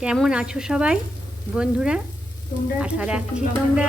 কেমন আছো সবাই? বন্ধুরা তোমরা আশা রাখছি তোমরা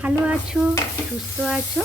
ভালো আছো সুস্থ আছো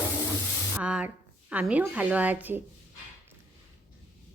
আর আমিও ভালো আছি।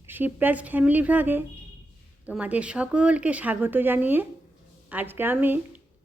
শিবরাজ ফ্যামিলি ভাগে তোমাদের সকলকে স্বাগত জানিয়ে আজকে আমি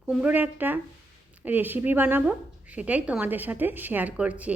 কুমড়োর একটা রেসিপি বানাবো সেটাই তোমাদের সাথে শেয়ার করছি।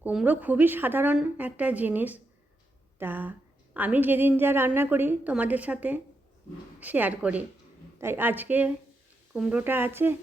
কুমড়ো খুবই সাধারণ একটা জিনিস। তা আমি যেদিন যা রান্না করি তোমাদের সাথে শেয়ার করি। তাই আজকে কুমড়োটা আছে,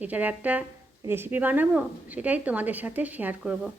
এটার একটা রেসিপি বানাবো, সেটাই তোমাদের সাথে শেয়ার করব।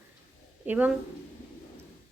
এবং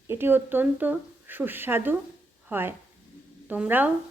এটি অত্যন্ত সুস্বাদু হয়। তোমরাও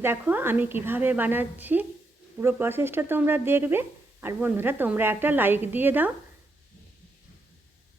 দেখো আমি কীভাবে বানাচ্ছি, পুরো প্রসেসটা তোমরা দেখবে। আর বন্ধুরা, তোমরা একটা লাইক দিয়ে দাও।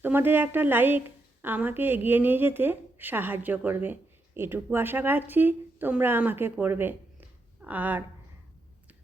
তোমাদের একটা লাইক আমাকে এগিয়ে নিয়ে যেতে সাহায্য করবে। এটুকু আশা রাখছি। তোমরা আমাকে করবে। আর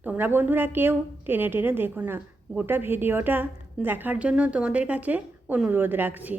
তোমরা বন্ধুরা কেউ টেনে টেনে দেখো না। গোটা ভিডিওটা দেখার জন্য তোমাদের কাছে অনুরোধ রাখছি।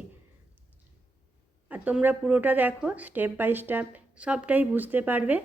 আর তোমরা পুরোটা দেখো স্টেপ বাই স্টেপ সবটাই বুঝতে পারবে।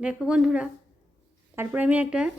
দেখো বন্ধুরা, তারপর আমি একটা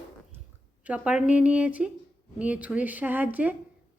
চপার নিয়ে নিয়েছি, নিয়ে ছুরির সাহায্যে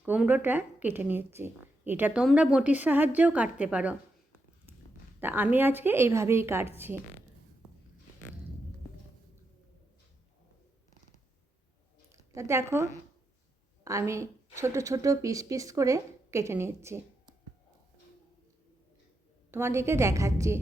কুমড়োটা কেটে নিয়েছি। এটা তোমরা বটির সাহায্যেও কাটতে পারো। তা আমি আজকে এইভাবেই কাটছি। তা দেখো, আমি ছোট ছোট পিস পিস করে কেটে নিচ্ছি। তোমাদেরকে দেখাচ্ছি।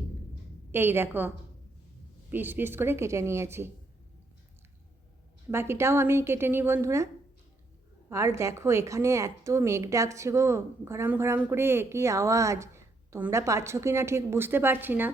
এই দেখো, পিস পিস করে কেটে নিয়েছি। বাকিটাও আমি কেটে নিই বন্ধুরা। আর দেখো, এখানে এত মেঘ ডাকছে গো, ঘরাম ঘরাম করে, কি আওয়াজ! তোমরা পাচ্ছ কি না ঠিক বুঝতে পারছি না।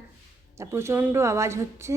তা প্রচণ্ড আওয়াজ হচ্ছে,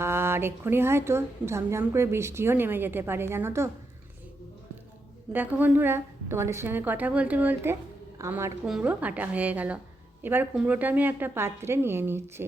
আর এক্ষুনি হয়তো ঝমঝম করে বৃষ্টিও নেমে যেতে পারে, জানো তো। দেখো বন্ধুরা, তোমাদের সঙ্গে কথা বলতে বলতে আমার কুমড়ো কাটা হয়ে গেল। এবার কুমড়োটা আমি একটা পাত্রে নিয়ে নিচ্ছি।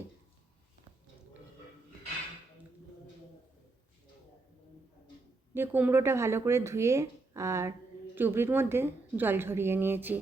দিয়ে কুমড়োটা ভালো করে ধুয়ে আর চুবড়ির মধ্যে জল ঝরিয়ে নিয়েছি।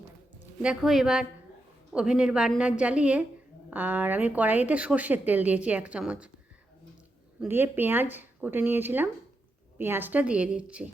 দেখো এবার ওভেনের বার্নার জ্বালিয়ে আর আমি কড়াইতে সর্ষের তেল দিয়েছি এক চামচ। দিয়ে পেঁয়াজ কুটে নিয়েছিলাম, পেঁয়াজটা দিয়ে দিচ্ছি।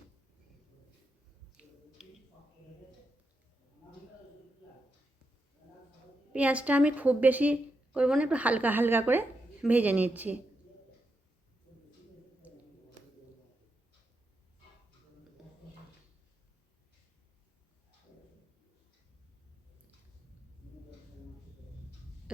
পেঁয়াজটা আমি খুব বেশি করব না, একটু হালকা হালকা করে ভেজে নিচ্ছি।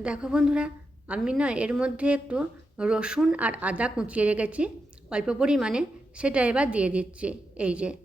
দেখো বন্ধুরা, আমি না এর মধ্যে একটু রসুন আর আদা কুচিয়ে রেখেছি, অল্প পরিমাণে, সেটা এবার দিয়ে দিচ্ছি, এই যে।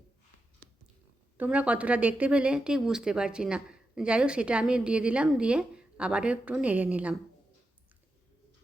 তোমরা কতটা দেখতে পেলে ঠিক বুঝতে পারছি না। যাই হোক, সেটা আমি দিয়ে দিলাম, দিয়ে আবারও একটু নেড়ে নিলাম।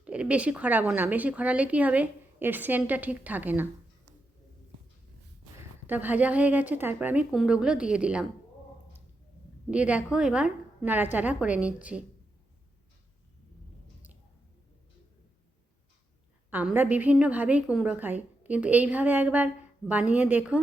এর বেশি খরাবো না, বেশি খরালে কী হবে? এর সেন্টটা ঠিক থাকে না। তা ভাজা হয়ে গেছে, তারপর আমি কুমড়োগুলো দিয়ে দিলাম। দিয়ে দেখো, এবার নাড়াচাড়া করে নিচ্ছি। আমরা বিভিন্নভাবেই কুমড়ো খাই, কিন্তু এইভাবে একবার বানিয়ে দেখো,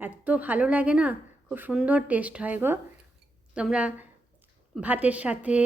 এত ভালো লাগে না, খুব সুন্দর টেস্ট হয় গো। তোমরা ভাতের সাথে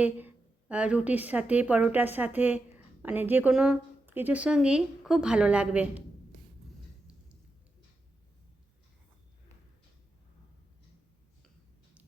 রুটির সাথে, পরোটার সাথে মানে যে কোনো কিছুর সঙ্গেই খুব ভালো লাগবে।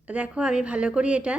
দেখো আমি ভালো করি এটা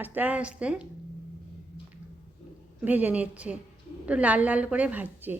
আস্তে আস্তে ভেজে নিচ্ছি। একটু লাল লাল করে ভাজছে।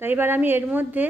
তাই এবার আমি এর মধ্যে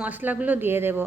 মশলাগুলো দিয়ে দেব।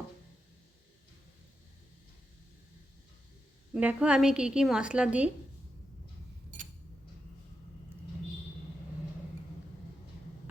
দেখো আমি কি কি মশলা দিই।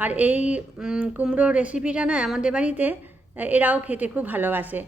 আর এই কুমড়ো রেসিপিটা না আমাদের বাড়িতে এরাও খেতে খুব ভালোবাসে।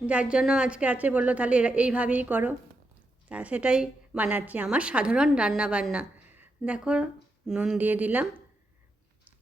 যার জন্য আজকে আছে বলল, তাহলে এইভাবেই করো। তা সেটাই বানাচ্ছি, আমার সাধারণ রান্না বান্না দেখো, নুন দিয়ে দিলাম,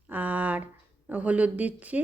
আর হলুদ দিচ্ছি।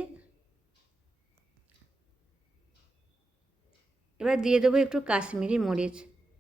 এবার দিয়ে দেবো একটু কাশ্মীরি মরিচ,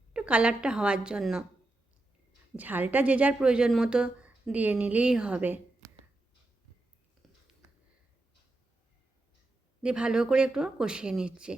একটু কালারটা হওয়ার জন্য। ঝালটা যে যার প্রয়োজন মতো দিয়ে নিলেই হবে। দিয়ে ভালো করে একটু কষিয়ে নিচ্ছি।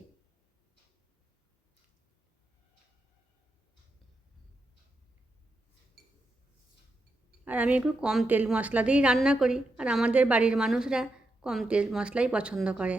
আর আমি একটু কম তেল মশলা দিয়েই রান্না করি। আর আমাদের বাড়ির মানুষরা কম তেল মশলাই পছন্দ করে।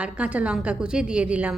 আর কাঁচা লঙ্কা কুচি দিয়ে দিলাম।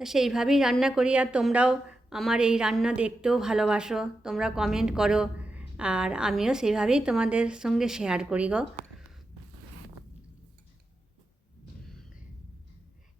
সেইভাবেই রান্না করি। আর তোমরাও আমার এই রান্না দেখতেও ভালোবাসো। তোমরা কমেন্ট করো। আর আমিও সেইভাবেই তোমাদের সঙ্গে শেয়ার করি গো।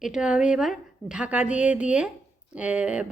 এটা আমি এবার ঢাকা দিয়ে দিয়ে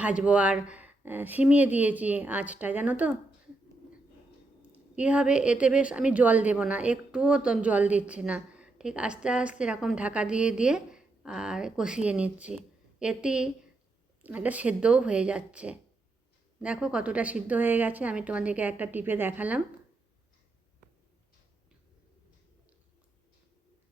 ভাজবো। আর সিমিয়ে দিয়েছি আঁচটা, জানো তো? কী হবে? এতে বেশ আমি জল দেব না, একটুও তো জল দিচ্ছি না। ঠিক আস্তে আস্তে এরকম ঢাকা দিয়ে দিয়ে আর কষিয়ে নিচ্ছি। এতেই একটা সেদ্ধও হয়ে যাচ্ছে। দেখো কতটা সিদ্ধ হয়ে গেছে, আমি তোমাদেরকে একটা টিপে দেখালাম।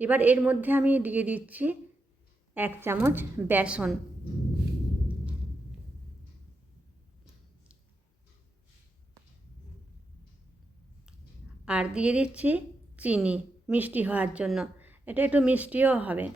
এবার এর মধ্যে আমি দিয়ে দিচ্ছি এক চামচ বেসন। আর দিয়ে দিচ্ছি চিনি, মিষ্টি হওয়ার জন্য। এটা একটু মিষ্টিও হবে।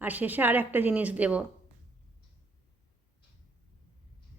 আর শেষে আর একটা জিনিস দেব।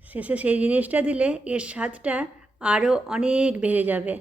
শেষে সেই জিনিসটা দিলে এর স্বাদটা আরও অনেক বেড়ে যাবে।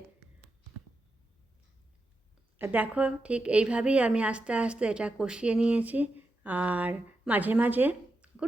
দেখো ঠিক এইভাবেই আমি আস্তে আস্তে এটা কষিয়ে নিয়েছি আর মাঝে মাঝে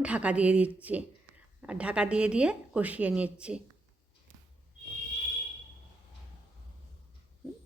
ঢাকা দিয়ে দিচ্ছি। আর ঢাকা দিয়ে দিয়ে কষিয়ে নিচ্ছি।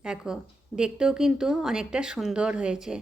দেখো, দেখতেও কিন্তু অনেকটা সুন্দর হয়েছে।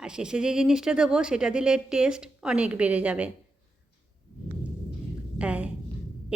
আর শেষে যে জিনিসটা দেবো, সেটা দিলে টেস্ট অনেক বেড়ে যাবে।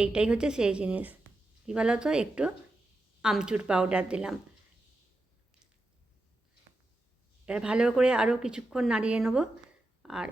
এইটাই হচ্ছে সেই জিনিস। কী বলো তো একটু আমচুর পাউডার দিলাম। ভালো করে আরও কিছুক্ষণ নাড়িয়ে নেব। আর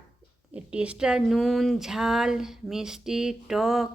টেস্টটা নুন, ঝাল, মিষ্টি, টক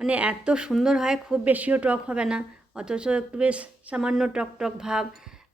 মানে এত সুন্দর হয়, খুব বেশিও টক হবে না। অথচ একটু বেশ সামান্য টক টক ভাব।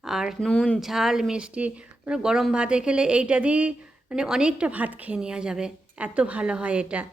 আর নুন, ঝাল, মিষ্টি মানে গরম ভাতে খেলে এইটা দিয়েই মানে অনেকটা ভাত খেয়ে নেওয়া যাবে। এত ভালো হয় এটা।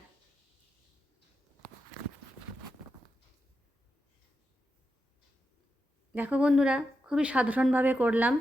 দেখো বন্ধুরা, খুবই সাধারণভাবে করলাম।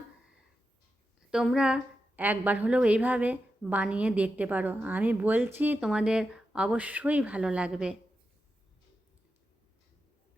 তোমরা একবার হলেও এইভাবে বানিয়ে দেখতে পারো। আমি বলছি, তোমাদের অবশ্যই ভালো লাগবে।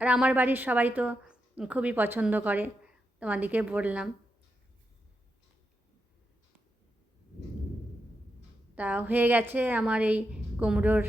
আর আমার বাড়ির সবাই তো খুবই পছন্দ করে। তোমাদেরকে বললাম। তা হয়ে গেছে আমার এই কুমড়োর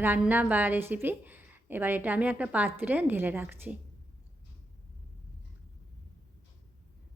রান্না বা রেসিপি এবার এটা আমি একটা পাত্রে ঢেলে রাখছি।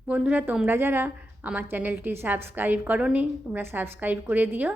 বন্ধুরা, তোমরা যারা আমার চ্যানেলটি সাবস্ক্রাইব করনি, তোমরা সাবস্ক্রাইব করে দিও।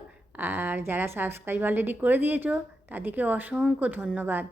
আর যারা সাবস্ক্রাইব অলরেডি করে দিয়েছ, তাদেরকে অসংখ্য ধন্যবাদ।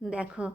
দেখো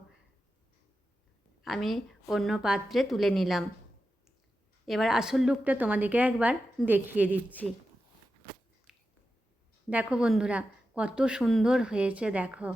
আমি অন্য পাত্রে তুলে নিলাম। এবার আসল লুকটা তোমাদেরকে একবার দেখিয়ে দিচ্ছি। দেখো বন্ধুরা, কত সুন্দর হয়েছে, দেখো।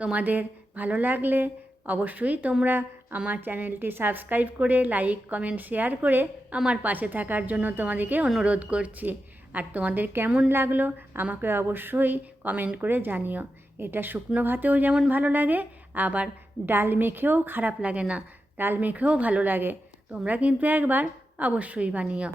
তোমাদের ভালো লাগলে অবশ্যই তোমরা আমার চ্যানেলটি সাবস্ক্রাইব করে, লাইক, কমেন্ট, শেয়ার করে আমার পাশে থাকার জন্য তোমাদেরকে অনুরোধ করছি। আর তোমাদের কেমন লাগল আমাকে অবশ্যই কমেন্ট করে জানিও। এটা শুকনো ভাতেও যেমন ভালো লাগে, আবার ডাল মেখেও খারাপ লাগে না, ডাল মেখেও ভালো লাগে। তোমরা কিন্তু একবার অবশ্যই বানিও।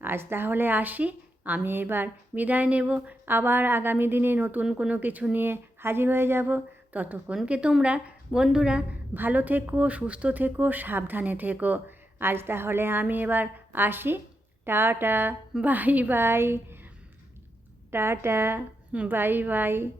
আজ তাহলে আসি, আমি এবার বিদায় নেব। আবার আগামী দিনে নতুন কোনো কিছু নিয়ে হাজির হয়ে যাব। ততক্ষণকে তোমরা বন্ধুরা ভালো থেকো, সুস্থ থেকো, সাবধানে থেকো। আজ তাহলে আমি এবার আসি। Tata, bye bye. Tata, bye bye.